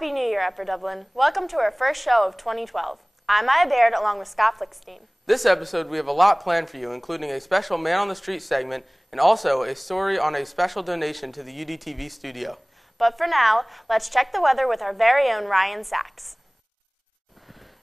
Happy New Year, Upper Dublin. Welcome to our first show of 2012. I'm Maya Baird along with Scott Flickstein. This episode, we have a lot planned for you, including a special Man on the Street segment and also a story on a special donation to the UDTV studio. But for now, let's check the weather with our very own Ryan Sachs.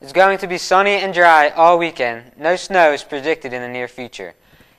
It's going to be sunny and dry all weekend. No snow is predicted in the near future.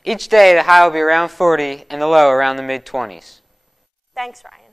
Each day, the high will be around 40 and the low around the mid 20s. Thanks, Ryan.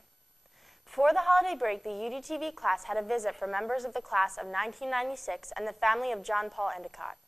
Before the holiday break, the UDTV class had a visit from members of the class of 1996 and the family of John Paul Endicott.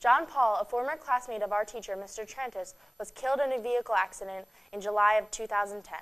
John Paul, a former classmate of our teacher, Mr. Trantis, was killed in a vehicle accident in July of 2010.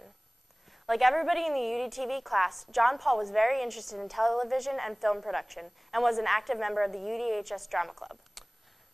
Like everybody in the UDTV class, John Paul was very interested in television and film production and was an active member of the UDHS Drama Club.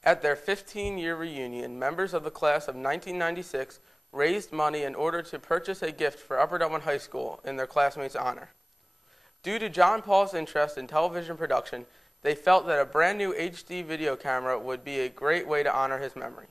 At their 15 year reunion, members of the class of 1996 raised money in order to purchase a gift for Upper Dublin High School in their classmates' honor. Due to John Paul's interest in television production, they felt that a brand new HD video camera would be a great way to honor his memory.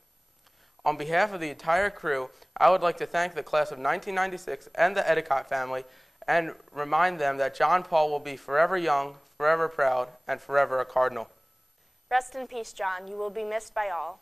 On behalf of the entire crew, I would like to thank the class of 1996 and the Endicott family and remind them that John Paul will be forever young, forever proud, and forever a Cardinal. Rest in peace, John. You will be missed by all.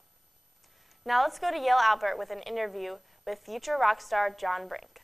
Now let's go to Yale Alpert with an interview with future rock star John Brink.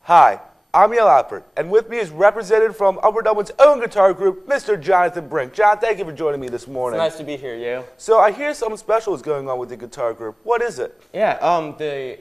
Hi, I'm Yale Alpert, and with me is represented from Upper Dublin's own guitar group, Mr. Jonathan Brink. John, thank you for joining me this morning. It's nice to be here, Yale. So I hear something special is going on with the guitar group. What is it? Yeah, um, the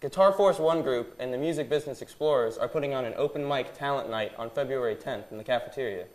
Guitar Force One group and the Music Business Explorers are putting on an open mic talent night on February 10th in the cafeteria.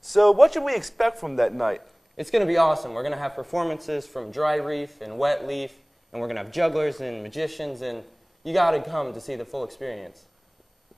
So what should we expect from that night? It's going to be awesome. We're going to have performances from Dry Reef and Wet Leaf, and we're going to have jugglers and magicians, and you got to come to see the full experience.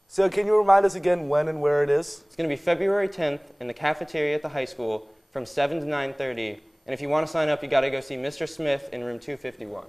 So can you remind us again when and where it is? It's going to be February 10th in the cafeteria at the high school from 7 to 9.30, and if you want to sign up, you got to go see Mr. Smith in room 251.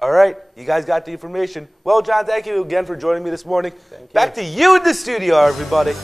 All right, you guys got the information. Well, John, thank you again for joining me this morning. Thank you. Back to you in the studio, everybody.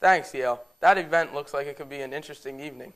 Thanks, Yale. That event looks like it could be an interesting evening.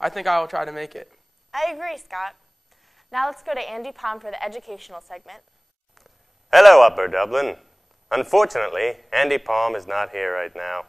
I think I will try to make it. I agree, Scott. Now let's go to Andy Palm for the educational segment. Hello, Upper Dublin. Unfortunately, Andy Palm is not here right now.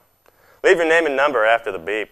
Leave your name and number after the beep.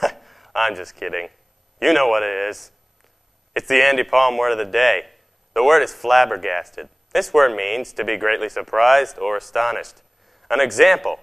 I'm just kidding. You know what it is. It's the Andy Palm word of the day. The word is flabbergasted. This word means to be greatly surprised or astonished. An example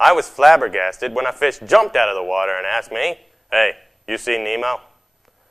I was flabbergasted when a fish jumped out of the water and asked me, Hey, you see Nemo?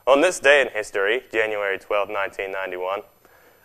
On this day in history, January 12, 1991,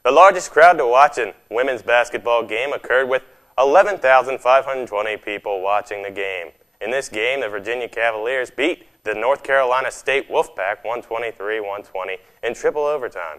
the largest crowd to watch a women's basketball game occurred with 11,520 people watching the game. In this game, the Virginia Cavaliers beat the North Carolina State Wolfpack 123 120 in triple overtime.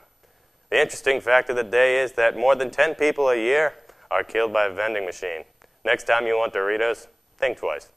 The interesting fact of the day is that more than 10 people a year are killed by a vending machine. Next time you want Doritos, think twice.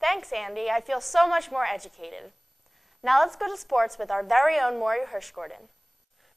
Thanks, Andy. I feel so much more educated. Now let's go to sports with our very own Maury Hirschgordon.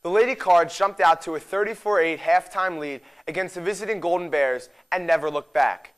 The Lady Cards jumped out to a 34-8 halftime lead against the visiting Golden Bears and never looked back.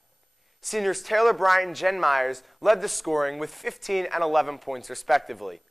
Seniors Taylor Bryant and Jen Myers led the scoring with 15 and 11 points respectively.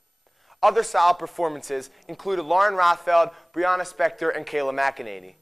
Other solid performances included Lauren Rothfeld, Brianna Spector, and Kayla McEnany.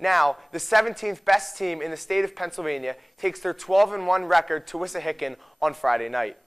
Now, the 17th best team in the state of Pennsylvania takes their 12-1 record to Wissahickon on Friday night.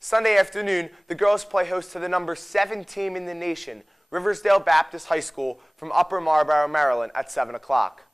Sunday afternoon, the girls play host to the number 7 team in the nation, Riverdale Baptist High School from Upper Marlboro, Maryland at 7 o'clock.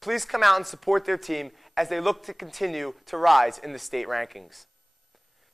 Please come out and support their team as they look to continue to rise in the state rankings.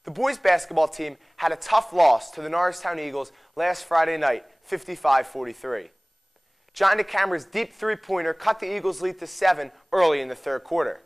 The boys basketball team had a tough loss to the Norristown Eagles last Friday night, 55-43. John DeCamera's deep three-pointer cut the Eagles' lead to seven early in the third quarter.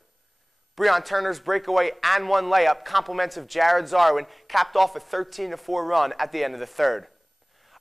Breon Turner's breakaway and one layup, compliments of Jared Zarwin, capped off a 13-4 run at the end of the third.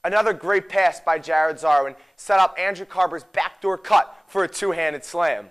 Another great pass by Jared Zarwin set up Andrew Carver's backdoor cut for a two-handed slam.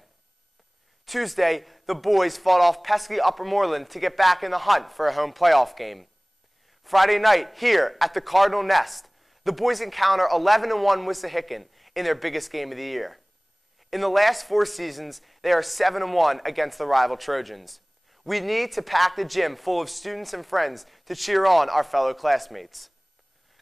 Tuesday, the boys fought off pesky Upper Moreland to get back in the hunt for a home playoff game. Friday night, here at the Cardinal Nest, the boys encounter 11-1 Wissahickon in their biggest game of the year. In the last four seasons, they are 7 and 1 against the rival Trojans. We need to pack the gym full of students and friends to cheer on our fellow classmates.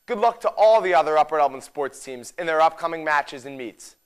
Good luck to all the other Upper Dublin sports teams in their upcoming matches and meets.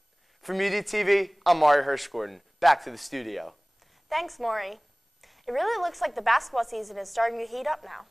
From UDTV, I'm Mario Hirschgordon. Back to the studio. Thanks, Maury. It really looks like the basketball season is starting to heat up now.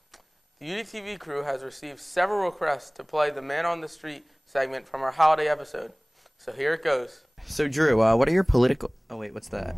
The UDTV crew has received several requests to play the Man on the Street segment from our holiday episode. So here it goes. So, Drew, uh, what are your political? Oh wait, what's that?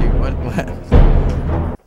Dude, what? What?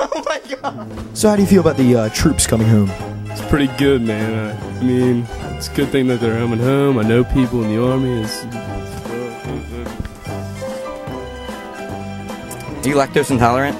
oh my god! So how do you feel about the uh, troops coming home? It's pretty good, man. I, I mean, it's a good thing that they're coming home. I know people in the army. It's, Are you lactose intolerant?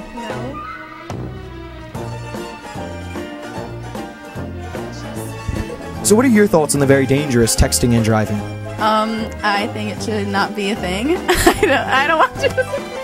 So what are your thoughts on the very dangerous texting and driving? Um, I think it should not be a thing. I don't. I don't want to.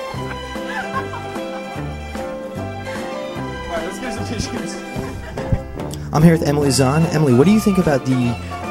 Well, let's get to the. I'm here with Emily Zahn. Emily, what do you think about the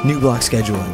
new block scheduling?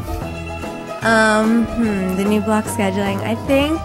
Um, hmm, the new block scheduling. I think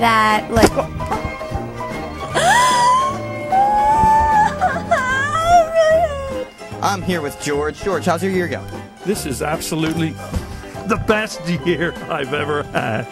that like I'm here with George. George, how's your year going? This is absolutely the best year I've ever had.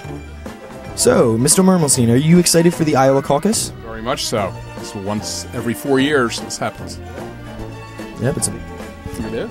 So, Mr. Mermelstein, are you excited for the Iowa caucus? Very much so. It's once every four years this happens. Yep, it's a It is.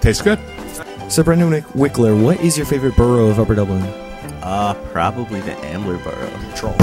Tastes good. So, Brendan Wickler, what is your favorite borough of Upper Dublin? Uh, probably the Ambler Borough. Troll.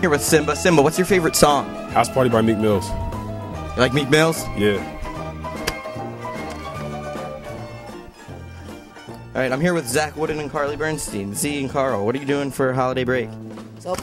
Here with Simba. Simba, what's your favorite song? House Party by Meek Mills. You like Meek Mills? Yeah. All right, I'm here with Zach Wooden and Carly Bernstein. Z and Carl, what are you doing for holiday break? up?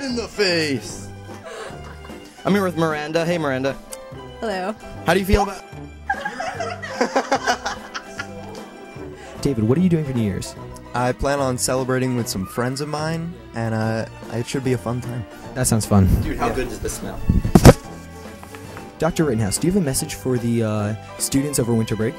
In the face. I'm here with Miranda. Hey, Miranda. Hello. How do you feel about? David, what are you doing for New Year's? I plan on celebrating with some friends of mine, and uh, it should be a fun time. That sounds fun. Dude, how good does this smell? Dr. Rittenhouse, do you have a message for the uh, students over winter break?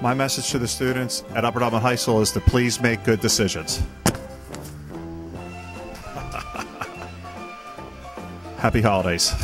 My message to the students at Upper Dublin High School is to please make good decisions. Happy holidays.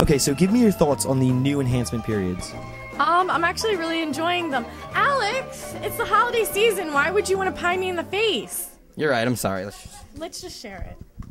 Okay, so give me your thoughts on the new enhancement periods. Um, I'm actually really enjoying them. Alex, it's the holiday season. Why would you want to pie me in the face? You're right. I'm sorry. Let's just... Let's just share it.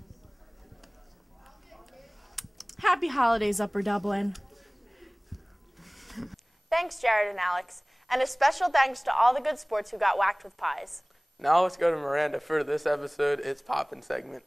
Happy holidays, Upper Dublin. Thanks, Jared and Alex. And a special thanks to all the good sports who got whacked with pies. Now let's go to Miranda for this episode, It's Poppin' segment.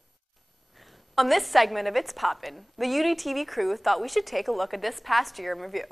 On this segment of It's Poppin', the UDTV crew thought we should take a look at this past year in review.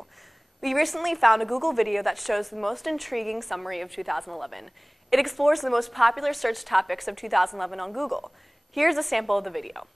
We recently found a Google video that shows the most intriguing summary of 2011. It explores the most popular search topics of 2011 on Google. Here's a sample of the video.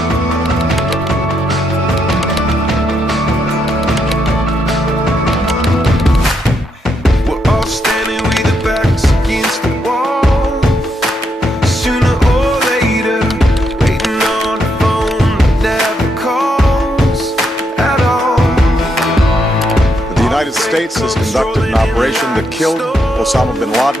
Killed Osama bin Laden,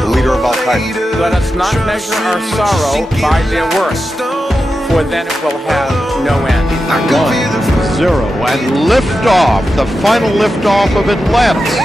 the leader of Al Qaeda. Let us not measure our sorrow by their worth, for then it will have no end. One, zero, and liftoff, the final liftoff of Atlantis.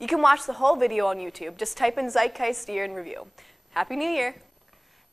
You can watch the whole video on YouTube. Just type in Zeitgeist Year in Review. Happy New Year!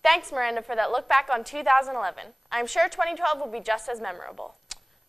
Thanks, Miranda, for that look back on 2011. I'm sure 2012 will be just as memorable.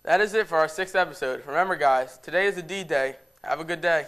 That is it for our sixth episode. Remember, guys, today is a D Day. Have a good day.